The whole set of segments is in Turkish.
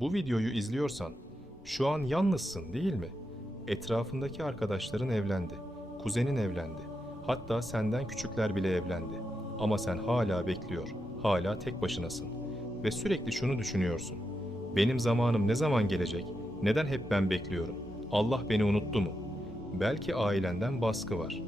Bu videoyu izliyorsan şu an yalnızsın değil mi? Etrafındaki arkadaşların evlendi, kuzenin evlendi. Hatta senden küçükler bile evlendi. Ama sen hala bekliyor, hala tek başınasın. Ve sürekli şunu düşünüyorsun. Benim zamanım ne zaman gelecek? Neden hep ben bekliyorum? Allah beni unuttu mu? Belki ailenden baskı var.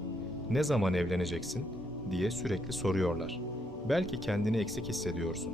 Ne zaman evleneceksin diye sürekli soruyorlar. Belki kendini eksik hissediyorsun.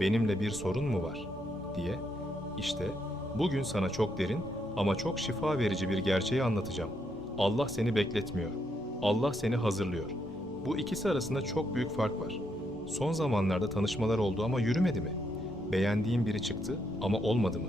Benimle bir sorun mu var diye. İşte bugün sana çok derin ama çok şifa verici bir gerçeği anlatacağım. Allah seni bekletmiyor. Allah seni hazırlıyor. Bu ikisi arasında çok büyük fark var. Son zamanlarda tanışmalar oldu ama yürümedi mi? Beğendiğin biri çıktı ama olmadı mı?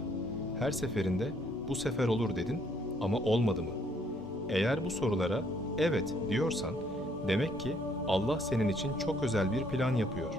Her seferinde bu sefer olur dedin ama olmadı mı? Eğer bu sorulara evet diyorsan demek ki Allah senin için çok özel bir plan yapıyor.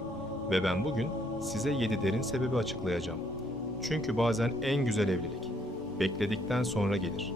Ve ben bugün size yedi derin sebebi açıklayacağım. Çünkü bazen en güzel evlilik bekledikten sonra gelir.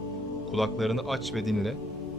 Kulaklarını aç ve dinle.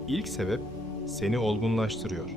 İlk sebep seni olgunlaştırıyor.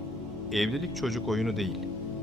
Evlilik çocuk oyunu değil.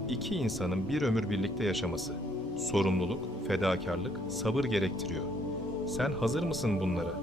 İki insanın bir ömür birlikte yaşaması. Sorumluluk, fedakarlık, sabır gerektiriyor. Sen hazır mısın bunlara?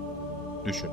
Düşün.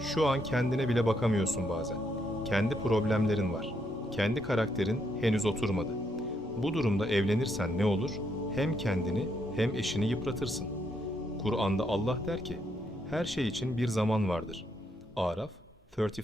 Şu an kendine bile bakamıyorsun bazen. Kendi problemlerin var. Kendi karakterin henüz oturmadı. Bu durumda evlenirsen ne olur? Hem kendini hem eşini yıpratırsın. Kur'an'da Allah der ki, her şey için bir zaman vardır. Araf 34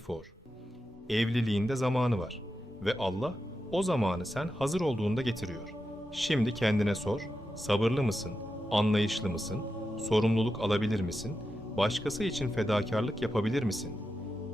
Evliliğinde zamanı var ve Allah o zamanı sen hazır olduğunda getiriyor. Şimdi kendine sor, sabırlı mısın, anlayışlı mısın, sorumluluk alabilir misin, başkası için fedakarlık yapabilir misin?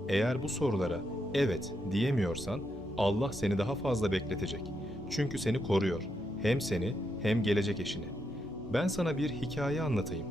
Eğer bu sorulara evet diyemiyorsan Allah seni daha fazla bekletecek. Çünkü seni koruyor. Hem seni hem gelecek eşini. Ben sana bir hikaye anlatayım.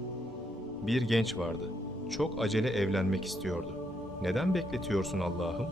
Bir genç vardı. Çok acele evlenmek istiyordu. Neden bekletiyorsun Allah'ım?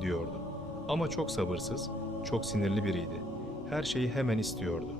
diyordu. Ama çok sabırsız, çok sinirli biriydi. Her şeyi hemen istiyordu.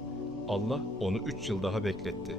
Allah onu üç yıl daha bekletti.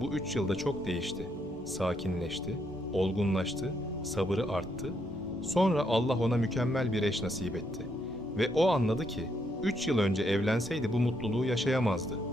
Bu üç yılda çok değişti. Sakinleşti, olgunlaştı, sabırı arttı. Sonra Allah ona mükemmel bir eş nasip etti. Ve o anladı ki üç yıl önce evlenseydi bu mutluluğu yaşayamazdı.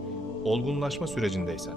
Olgunlaşma sürecindeysen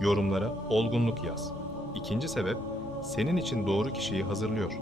yorumlara olgunluk yaz. İkinci sebep senin için doğru kişiyi hazırlıyor.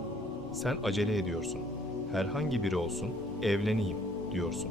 Sen acele ediyorsun. Herhangi biri olsun, evleneyim diyorsun.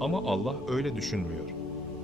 Ama Allah öyle düşünmüyor.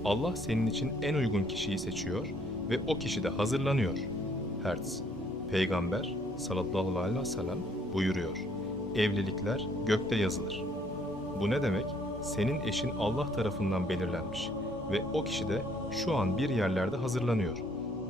Allah senin için en uygun kişiyi seçiyor ve o kişi de hazırlanıyor. Hertz, Peygamber sallallahu aleyhi ve sellem buyuruyor. Evlilikler gökte yazılır. Bu ne demek? Senin eşin Allah tarafından belirlenmiş ve o kişi de şu an bir yerlerde hazırlanıyor.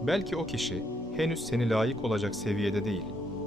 Belki o kişi henüz seni layık olacak seviyede değil.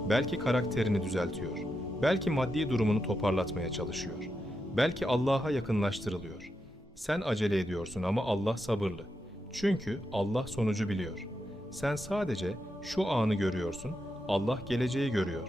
Belki karakterini düzeltiyor. Belki maddi durumunu toparlatmaya çalışıyor. Belki Allah'a yakınlaştırılıyor. Sen acele ediyorsun ama Allah sabırlı. Çünkü Allah sonucu biliyor. Sen sadece şu anı görüyorsun, Allah geleceği görüyor.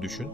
Düşün,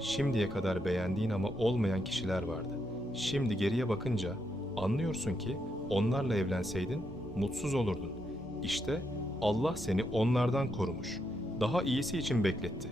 şimdiye kadar beğendiğin ama olmayan kişiler vardı. Şimdi geriye bakınca anlıyorsun ki onlarla evlenseydin mutsuz olurdun. İşte Allah seni onlardan korumuş. Daha iyisi için bekletti.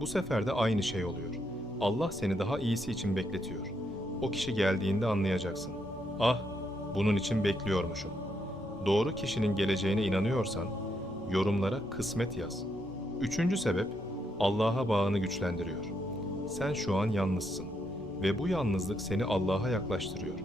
Bu sefer de aynı şey oluyor. Allah seni daha iyisi için bekletiyor. O kişi geldiğinde anlayacaksın. Ah, bunun için bekliyormuşum. Doğru kişinin geleceğine inanıyorsan yorumlara kısmet yaz. Üçüncü sebep Allah'a bağını güçlendiriyor. Sen şu an yalnızsın ve bu yalnızlık seni Allah'a yaklaştırıyor.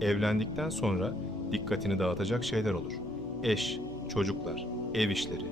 Evlendikten sonra dikkatini dağıtacak şeyler olur. Eş, çocuklar, ev işleri.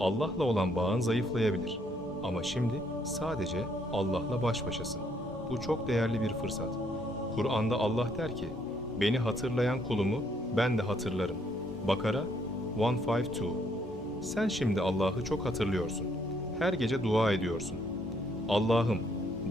Allah'la olan bağın zayıflayabilir. Ama şimdi sadece Allah'la baş başasın. Bu çok değerli bir fırsat. Kur'an'da Allah der ki, Beni hatırlayan kulumu ben de hatırlarım. Bakara 152 Sen şimdi Allah'ı çok hatırlıyorsun. Her gece dua ediyorsun. Allah'ım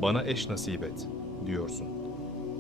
bana eş nasip et diyorsun.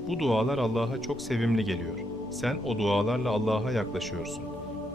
Bu dualar Allah'a çok sevimli geliyor. Sen o dualarla Allah'a yaklaşıyorsun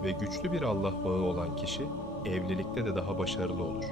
ve güçlü bir Allah bağı olan kişi evlilikte de daha başarılı olur.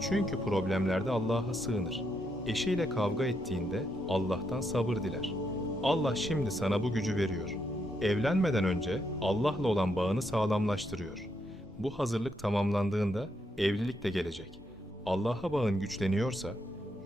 Çünkü problemlerde Allah'a sığınır. Eşiyle kavga ettiğinde Allah'tan sabır diler. Allah şimdi sana bu gücü veriyor. Evlenmeden önce Allah'la olan bağını sağlamlaştırıyor. Bu hazırlık tamamlandığında evlilik de gelecek. Allah'a bağın güçleniyorsa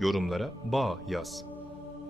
yorumlara bağ yaz.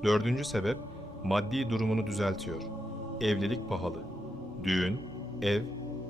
Dördüncü sebep maddi durumunu düzeltiyor. Evlilik pahalı. Düğün, ev,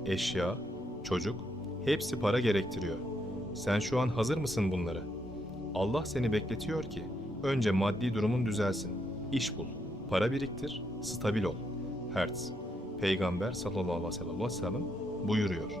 eşya, çocuk hepsi para gerektiriyor. Sen şu an hazır mısın bunlara? Allah seni bekletiyor ki önce maddi durumun düzelsin. İş bul, para biriktir, stabil ol. Hertz. Peygamber sallallahu aleyhi ve sellem buyuruyor.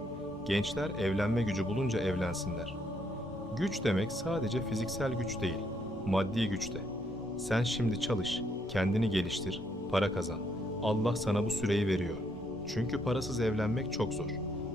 Gençler evlenme gücü bulunca evlensinler. Güç demek sadece fiziksel güç değil, maddi güç de. Sen şimdi çalış, kendini geliştir, para kazan. Allah sana bu süreyi veriyor. Çünkü parasız evlenmek çok zor.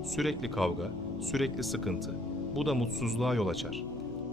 Sürekli kavga, sürekli sıkıntı. Bu da mutsuzluğa yol açar.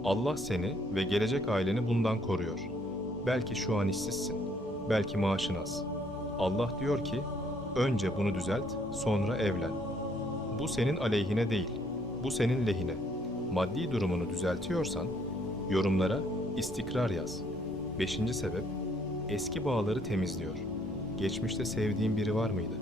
Allah seni ve gelecek aileni bundan koruyor. Belki şu an işsizsin, belki maaşın az. Allah diyor ki, önce bunu düzelt, sonra evlen. Bu senin aleyhine değil, bu senin lehine. Maddi durumunu düzeltiyorsan, yorumlara istikrar yaz. Beşinci sebep, eski bağları temizliyor. Geçmişte sevdiğin biri var mıydı?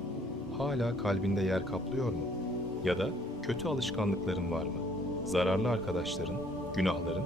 Hala kalbinde yer kaplıyor mu? Ya da kötü alışkanlıkların var mı? Zararlı arkadaşların, günahların?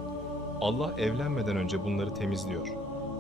Allah evlenmeden önce bunları temizliyor.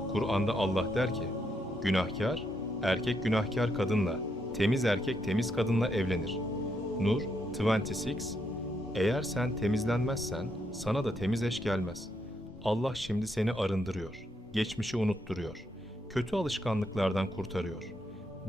Kur'an'da Allah der ki, günahkar, erkek günahkar kadınla, temiz erkek temiz kadınla evlenir. Nur 26 Eğer sen temizlenmezsen sana da temiz eş gelmez. Allah şimdi seni arındırıyor. Geçmişi unutturuyor. Kötü alışkanlıklardan kurtarıyor.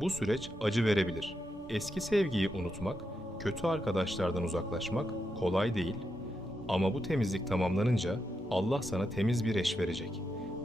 Bu süreç acı verebilir. Eski sevgiyi unutmak, kötü arkadaşlardan uzaklaşmak kolay değil. Ama bu temizlik tamamlanınca Allah sana temiz bir eş verecek.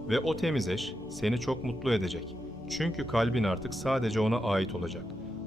Ve o temiz eş seni çok mutlu edecek. Çünkü kalbin artık sadece ona ait olacak.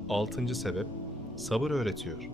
Altıncı sebep, sabır öğretiyor.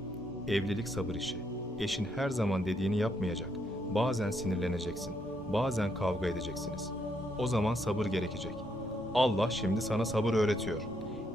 Evlilik sabır işi. Eşin her zaman dediğini yapmayacak. Bazen sinirleneceksin. Bazen kavga edeceksiniz. O zaman sabır gerekecek. Allah şimdi sana sabır öğretiyor.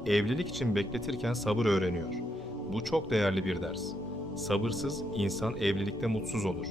Evlilik için bekletirken sabır öğreniyor. Bu çok değerli bir ders. Sabırsız insan evlilikte mutsuz olur.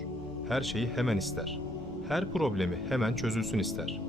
Her şeyi hemen ister. Her problemi hemen çözülsün ister.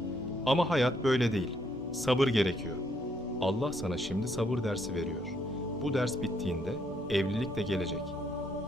Ama hayat böyle değil. Sabır gerekiyor. Allah sana şimdi sabır dersi veriyor. Bu ders bittiğinde evlilik de gelecek.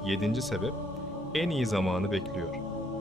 Yedinci sebep, en iyi zamanı bekliyor.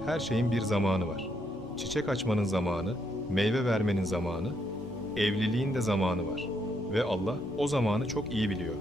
Her şeyin bir zamanı var. Çiçek açmanın zamanı, meyve vermenin zamanı, evliliğin de zamanı var. Ve Allah o zamanı çok iyi biliyor.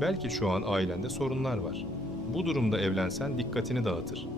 Belki şu an ailende sorunlar var. Bu durumda evlensen dikkatini dağıtır.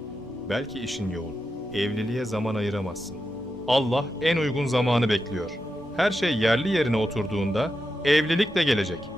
Belki işin yoğun. Evliliğe zaman ayıramazsın. Allah en uygun zamanı bekliyor. Her şey yerli yerine oturduğunda evlilik de gelecek.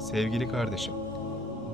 Sevgili kardeşim,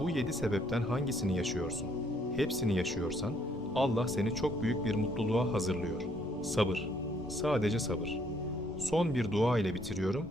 bu yedi sebepten hangisini yaşıyorsun? Hepsini yaşıyorsan Allah seni çok büyük bir mutluluğa hazırlıyor. Sabır, sadece sabır. Son bir dua ile bitiriyorum.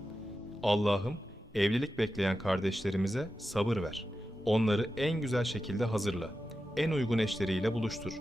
Allah'ım evlilik bekleyen kardeşlerimize sabır ver. Onları en güzel şekilde hazırla. En uygun eşleriyle buluştur.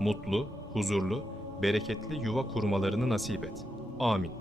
Mutlu, huzurlu, bereketli yuva kurmalarını nasip et. Amin.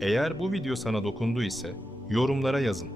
Eğer bu video sana dokundu ise yorumlara yazın.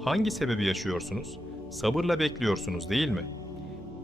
Hangi sebebi yaşıyorsunuz? Sabırla bekliyorsunuz değil mi?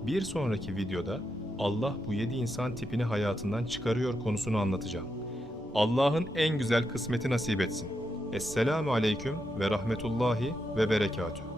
Bir sonraki videoda Allah bu yedi insan tipini hayatından çıkarıyor konusunu anlatacağım. Allah'ın en güzel kısmeti nasip etsin. Esselamu aleyküm ve rahmetullahi ve berekatühü.